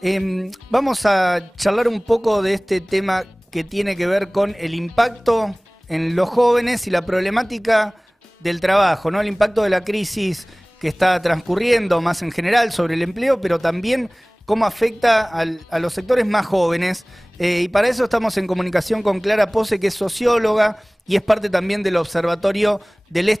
Em, vamos a charlar un poco de este tema que tiene que ver con el impacto en los jóvenes y la problemática del trabajo, ¿no? El impacto de la crisis que está transcurriendo más en general sobre el empleo, pero también cómo afecta a los sectores más jóvenes. Eh, y para eso estamos en comunicación con Clara Pose, que es socióloga y es parte también del Observatorio de Les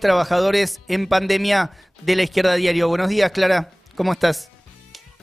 Trabajadores en Pandemia de la Izquierda Diario. Buenos días, Clara. ¿Cómo estás?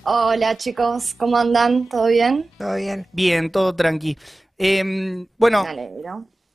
Hola chicos, ¿cómo andan? ¿Todo bien? Todo bien. Bien, todo tranqui. Em, bueno,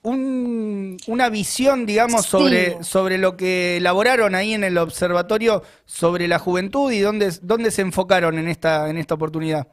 una visión, digamos, sobre, sobre lo que elaboraron ahí en el observatorio sobre la juventud y dónde, dónde se enfocaron en esta, en esta oportunidad.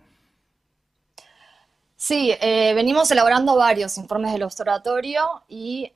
Sí, eh, venimos elaborando varios informes del observatorio y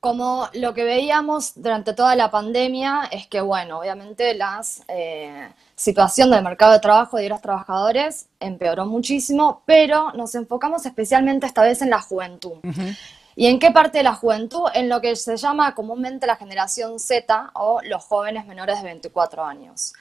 como lo que veíamos durante toda la pandemia es que, bueno, obviamente la eh, situación del mercado de trabajo de los trabajadores empeoró muchísimo, pero nos enfocamos especialmente esta vez en la juventud. ¿Y en qué parte de la juventud? En lo que se llama comúnmente la generación Z o los jóvenes menores de 24 años.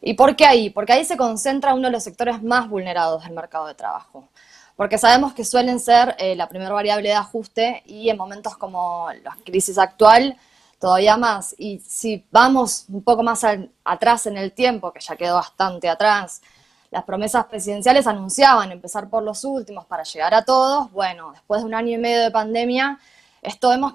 ¿Y por qué ahí? Porque ahí se concentra uno de los sectores más vulnerados del mercado de trabajo porque sabemos que suelen ser eh, la primera variable de ajuste y en momentos como la crisis actual todavía más. Y si vamos un poco más atrás en el tiempo, que ya quedó bastante atrás, las promesas presidenciales anunciaban empezar por los últimos para llegar a todos. Bueno, después de un año y medio de pandemia, esto vemos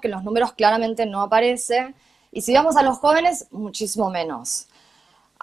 que los números claramente no aparecen. Y si vamos a los jóvenes, muchísimo menos.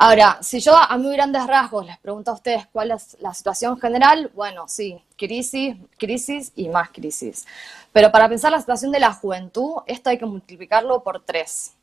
Ahora, si yo a muy grandes rasgos les pregunto a ustedes cuál es la situación general, bueno, sí, crisis, crisis y más crisis. Pero para pensar la situación de la juventud, esto hay que multiplicarlo por tres.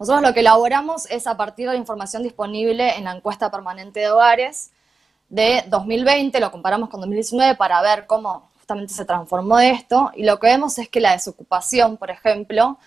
Nosotros lo que elaboramos es a partir de la información disponible en la encuesta permanente de hogares de 2020, lo comparamos con 2019 para ver cómo justamente se transformó esto, y lo que vemos es que la desocupación, por ejemplo,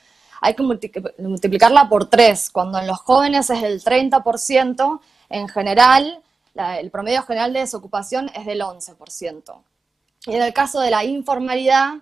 hay que multiplicarla por tres. Cuando en los jóvenes es del 30%, en general, el promedio general de desocupación es del 11%. Y en el caso de la informalidad,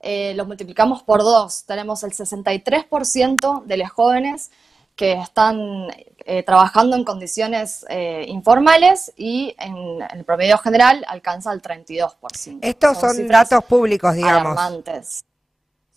eh, lo multiplicamos por dos. Tenemos el 63% de los jóvenes que están eh, trabajando en condiciones eh, informales y en, el promedio general alcanza el 32%. Estos son, datos públicos, digamos. Alarmantes.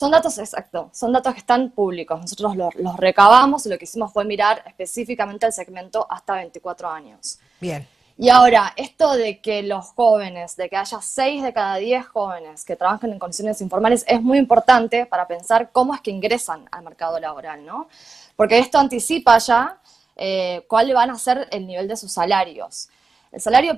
Son datos exactos, son datos que están públicos. Nosotros los, recabamos y lo que hicimos fue mirar específicamente el segmento hasta 24 años. Bien. Y ahora, esto de que los jóvenes, de que haya 6 de cada 10 jóvenes que trabajan en condiciones informales, es muy importante para pensar cómo es que ingresan al mercado laboral, ¿no? Porque esto anticipa ya eh, cuál van a ser el nivel de sus salarios. El salario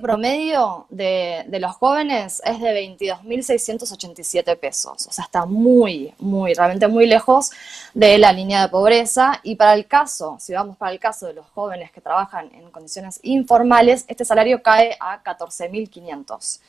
promedio de, los jóvenes es de 22.687 pesos, o sea, está muy, muy, realmente muy lejos de la línea de pobreza. Y para el caso, si vamos para el caso de los jóvenes que trabajan en condiciones informales, este salario cae a 14.500.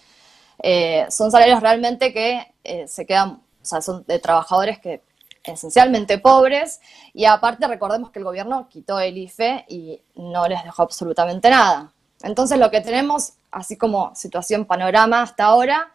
Eh, son salarios realmente que eh, se quedan, o sea, son de trabajadores que esencialmente pobres y aparte recordemos que el gobierno quitó el IFE y no les dejó absolutamente nada. Entonces lo que tenemos, así como situación panorama hasta ahora,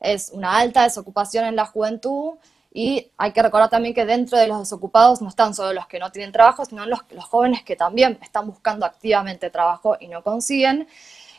es una alta desocupación en la juventud y hay que recordar también que dentro de los desocupados no están solo los que no tienen trabajo, sino los, jóvenes que también están buscando activamente trabajo y no consiguen,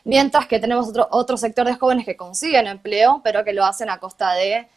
mientras que tenemos otro, otro sector de jóvenes que consiguen empleo, pero que lo hacen a costa de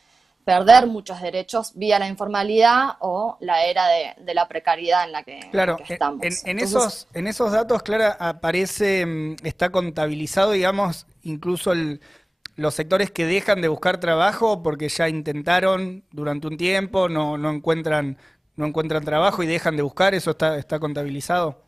perder muchos derechos vía la informalidad o la era de, la precariedad en la que, estamos. En, en esos, en esos datos, Clara, aparece, mm, está contabilizado, digamos, incluso los sectores que dejan de buscar trabajo porque ya intentaron durante un tiempo, no, no, encuentran, no encuentran trabajo y dejan de buscar, ¿eso está, está contabilizado?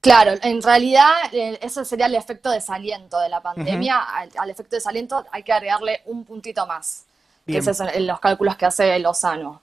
Claro, en realidad ese sería el efecto desaliento de la pandemia. al, efecto desaliento hay que agregarle un puntito más que esos son los cálculos que hace Lozano.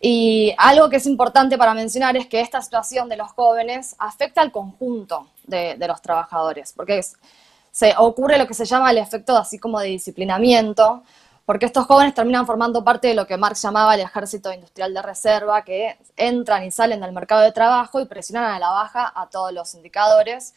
Y algo que es importante para mencionar es que esta situación de los jóvenes afecta al conjunto de, los trabajadores, porque se ocurre lo que se llama el efecto así como de disciplinamiento, porque estos jóvenes terminan formando parte de lo que Marx llamaba el ejército industrial de reserva, que entran y salen del mercado de trabajo y presionan a la baja a todos los indicadores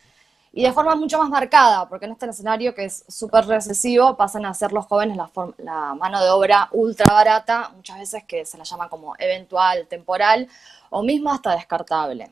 y de forma mucho más marcada, porque en este escenario que es súper recesivo pasan a ser los jóvenes la, mano de obra ultra barata, muchas veces que se la llama como eventual, temporal o mismo hasta descartable.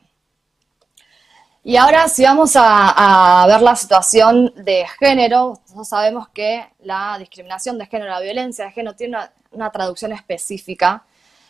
Y ahora si vamos a, ver la situación de género, nosotros sabemos que la discriminación de género, la violencia de género tiene una, traducción específica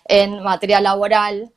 en materia laboral.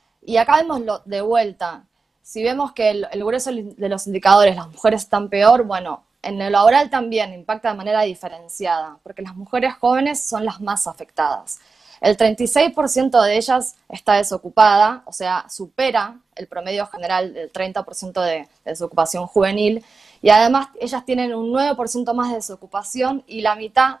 Y acá vemos de vuelta, si vemos que el, grueso de los indicadores, las mujeres están peor, bueno, en el laboral también impacta de manera diferenciada, porque las mujeres jóvenes son las más afectadas. El 36% de ellas está desocupada, o sea, supera el promedio general del 30% de, desocupación juvenil, y además ellas tienen un 9% más de desocupación y la mitad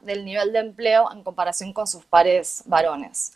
del nivel de empleo en comparación con sus pares varones.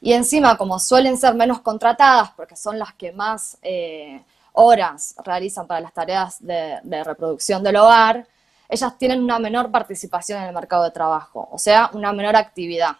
Y encima, como suelen ser menos contratadas, porque son las que más eh, horas realizan para las tareas de reproducción del hogar, ellas tienen una menor participación en el mercado de trabajo, o sea, una menor actividad.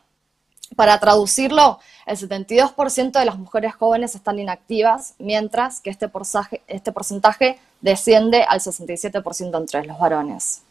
Para traducirlo, el 72% de las mujeres jóvenes están inactivas, mientras que este porcentaje, este porcentaje desciende al 67% entre los varones.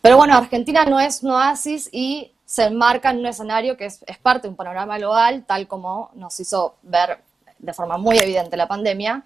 Pero bueno, Argentina no es un oasis y se enmarca en un escenario que es, parte de un panorama global, tal como nos hizo ver de forma muy evidente la pandemia.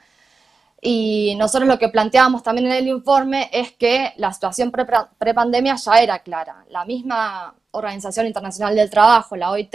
Y nosotros lo que planteábamos también en el informe es que la situación pre-pandemia ya era clara. La misma Organización Internacional del Trabajo, la OIT,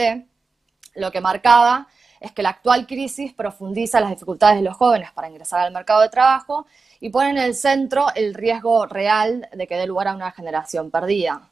lo que marcaba es que la actual crisis profundiza las dificultades de los jóvenes para ingresar al mercado de trabajo y pone en el centro el riesgo real de que dé lugar a una generación perdida.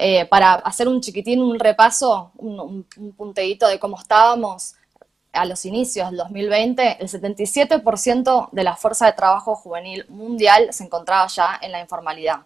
Eh, para hacer un chiquitín, un repaso, un, un punteíto de cómo estábamos a los inicios del 2020, el 77% de la fuerza de trabajo juvenil mundial se encontraba ya en la informalidad.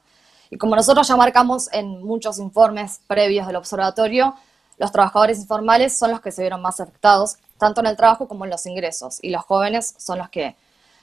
Y como nosotros ya marcamos en muchos informes previos del observatorio, los trabajadores informales son los que se vieron más afectados, tanto en el trabajo como en los ingresos, y los jóvenes son los que,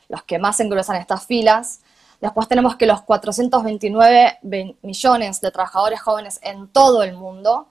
los que más engruesan estas filas. Después tenemos que los 429 millones de trabajadores jóvenes en todo el mundo,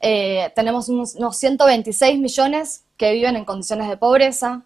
eh, tenemos unos, unos 126 millones que viven en condiciones de pobreza,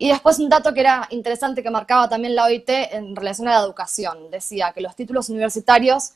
y después un dato que era interesante que marcaba también la OIT en relación a la educación. Decía que los títulos universitarios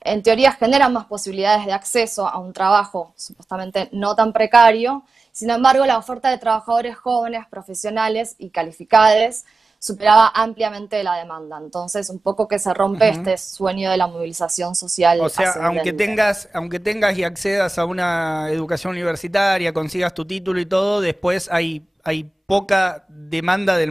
en teoría generan más posibilidades de acceso a un trabajo supuestamente no tan precario. Sin embargo, la oferta de trabajadores jóvenes, profesionales y calificados superaba ampliamente la demanda. Entonces, un poco que se rompe este sueño de la movilización social. O sea, aunque tengas, aunque tengas y accedas a una educación universitaria, consigas tu título y todo, después hay, hay poca demanda del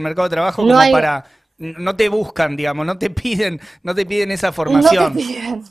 mercado de trabajo como para no te buscan, digamos, no te piden, no te piden esa formación. No te piden.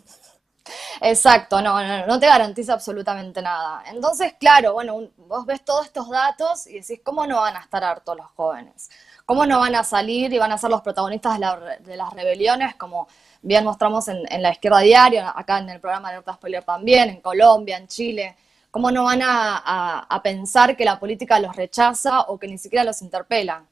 Exacto, no, no, no te garantiza absolutamente nada. Entonces, claro, bueno, vos ves todos estos datos y decís, ¿cómo no van a estar hartos los jóvenes? ¿Cómo no van a salir y van a ser los protagonistas de, las rebeliones, como bien mostramos en, la izquierda diaria, acá en el programa de Alerta Spoiler también, en Colombia, en Chile? ¿Cómo no van a, pensar que la política los rechaza o que ni siquiera los interpela?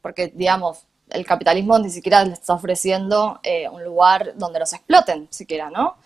Porque, digamos, el capitalismo ni siquiera les está ofreciendo eh, un lugar donde los exploten, siquiera, ¿no?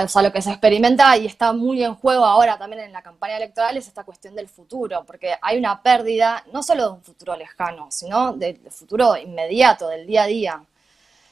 O sea, lo que se experimenta y está muy en juego ahora también en la campaña electoral es esta cuestión del futuro, porque hay una pérdida no solo de un futuro lejano, sino del futuro inmediato, del día a día.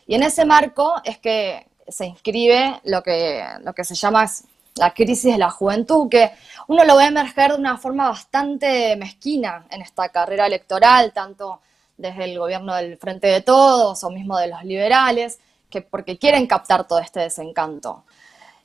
Y en ese marco es que se inscribe lo que, lo que se llama la crisis de la juventud, que uno lo ve emerger de una forma bastante mezquina en esta carrera electoral, tanto desde el gobierno del Frente de Todos o mismo de los liberales, que porque quieren captar todo este desencanto.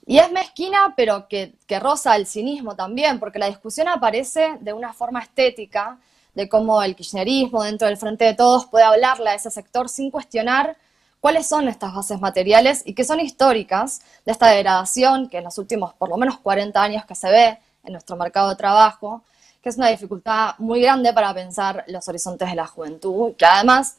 Y es mezquina, pero que, que roza el cinismo también, porque la discusión aparece de una forma estética, de cómo el kirchnerismo dentro del Frente de Todos puede hablarle a ese sector sin cuestionar cuáles son estas bases materiales y que son históricas de esta degradación que en los últimos por lo menos 40 años que se ve en nuestro mercado de trabajo, que es una dificultad muy grande para pensar los horizontes de la juventud, que además,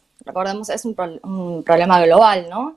recordemos, es un, un problema global, ¿no?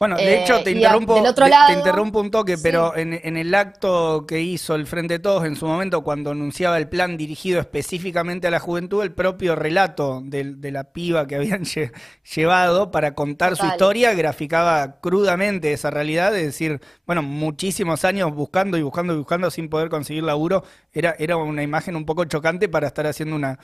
Bueno, de hecho, te, eh, interrumpo, te interrumpo un toque, pero en, el acto que hizo el Frente de Todos en su momento, cuando anunciaba el plan dirigido específicamente a la juventud, el propio relato de, la piba que habían llevado para contar su historia graficaba crudamente esa realidad, de decir, bueno, muchísimos años buscando y buscando y buscando sin poder conseguir laburo, era, era una imagen un poco chocante para estar haciendo una,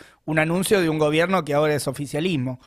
un anuncio de un gobierno que ahora es oficialismo.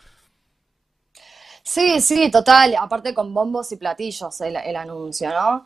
Sí, sí, total. Aparte con bombos y platillos el, anuncio, ¿no?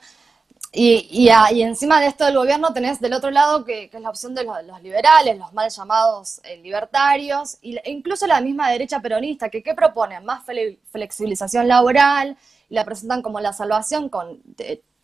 y, encima de esto del gobierno tenés del otro lado que, es la opción de los, liberales, los mal llamados eh, libertarios, e incluso la misma derecha peronista, que ¿qué proponen? Más flexibilización laboral, y la presentan como la salvación con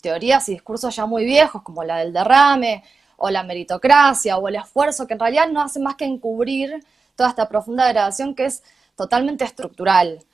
teorías y discursos ya muy viejos, como la del derrame, o la meritocracia, o el esfuerzo, que en realidad no hace más que encubrir toda esta profunda degradación que es totalmente estructural.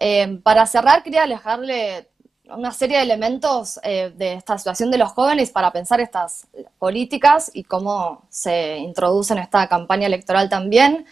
Eh, para cerrar, quería alejarle una serie de elementos eh, de esta situación de los jóvenes para pensar estas políticas y cómo se introduce en esta campaña electoral también.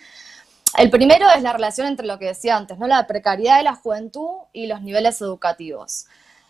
El primero es la relación entre lo que decía antes, ¿no? la precariedad de la juventud y los niveles educativos.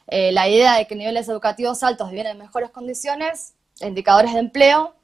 Eh, la idea de que niveles educativos altos vienen en mejores condiciones, indicadores de empleo,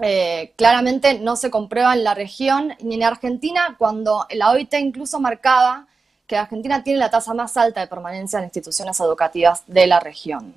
eh, claramente no se comprueba en la región ni en Argentina, cuando la OIT incluso marcaba que Argentina tiene la tasa más alta de permanencia en instituciones educativas de la región.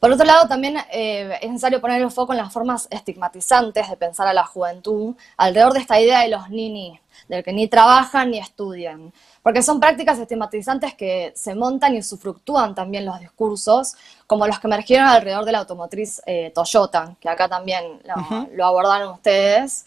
Por otro lado, también eh, es necesario poner el foco en las formas estigmatizantes de pensar a la juventud alrededor de esta idea de los nini, del que ni trabajan ni estudian, porque son prácticas estigmatizantes que se montan y usufructúan también los discursos, como los que emergieron alrededor de la automotriz eh, Toyota, que acá también lo, lo abordaron ustedes.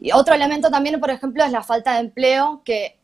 Y otro elemento también, por ejemplo, es la falta de empleo, que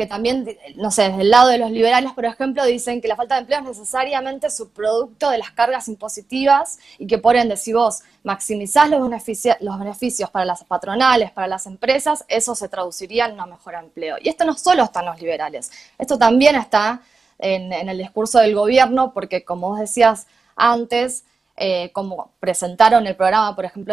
que también, no sé, desde el lado de los liberales, por ejemplo, dicen que la falta de empleo es necesariamente subproducto de las cargas impositivas y que por ende, si vos maximizás los, los beneficios para las patronales, para las empresas, eso se traduciría en una mejora de empleo. Y esto no solo está en los liberales, esto también está en, el discurso del gobierno, porque como vos decías antes, eh, como presentaron el programa, por ejemplo,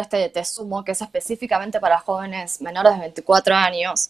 este de Te Sumo, que es específicamente para jóvenes menores de 24 años,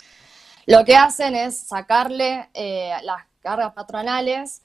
lo que hacen es sacarle eh, las cargas patronales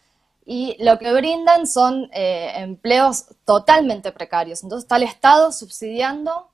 y lo que brindan son eh, empleos totalmente precarios. Entonces está el Estado subsidiando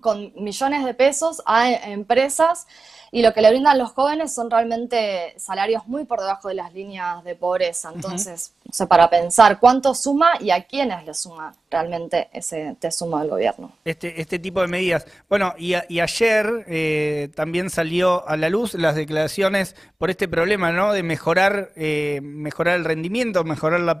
con millones de pesos a empresas y lo que le brindan los jóvenes son realmente salarios muy por debajo de las líneas de pobreza. Entonces, o sea, para pensar cuánto suma y a quiénes le suma realmente ese te suma del gobierno. Este, este tipo de medidas. Bueno, y, ayer eh, también salió a la luz las declaraciones por este problema, ¿no? De mejorar, eh, mejorar el rendimiento, mejorar la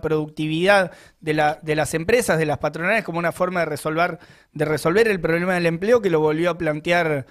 productividad de, la, de las empresas, de las patronales, como una forma de resolver, de resolver el problema del empleo que lo volvió a plantear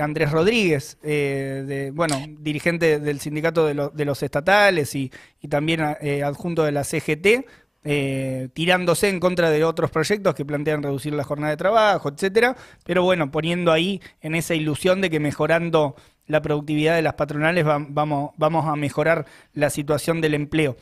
Andrés Rodríguez, eh, de, bueno, dirigente del sindicato de, los estatales y, también eh, adjunto de la CGT, tirándose en contra de otros proyectos que plantean reducir la jornada de trabajo, etcétera, pero bueno, poniendo ahí en esa ilusión de que mejorando la productividad de las patronales vamos, vamos a mejorar la situación del empleo.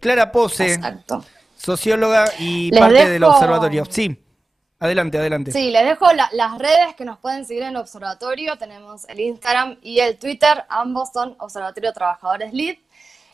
Clara Pose, socióloga y parte del observatorio. Sí. Adelante, adelante. Sí, les dejo las redes que nos pueden seguir en Observatorio. Tenemos el Instagram y el Twitter. Ambos son Observatorio Trabajadores Lead.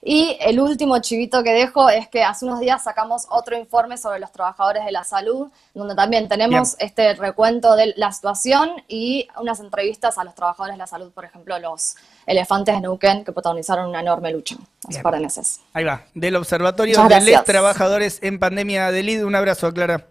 Y el último chivito que dejo es que hace unos días sacamos otro informe sobre los trabajadores de la salud, donde también tenemos este recuento de la situación y unas entrevistas a los trabajadores de la salud, por ejemplo, los elefantes de Neuquén, que protagonizaron una enorme lucha hace un par de meses. Ahí va, del Observatorio de los Trabajadores en Pandemia de LID. Un abrazo, Clara.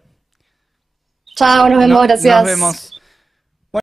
Chao, nos vemos, gracias. Nos vemos.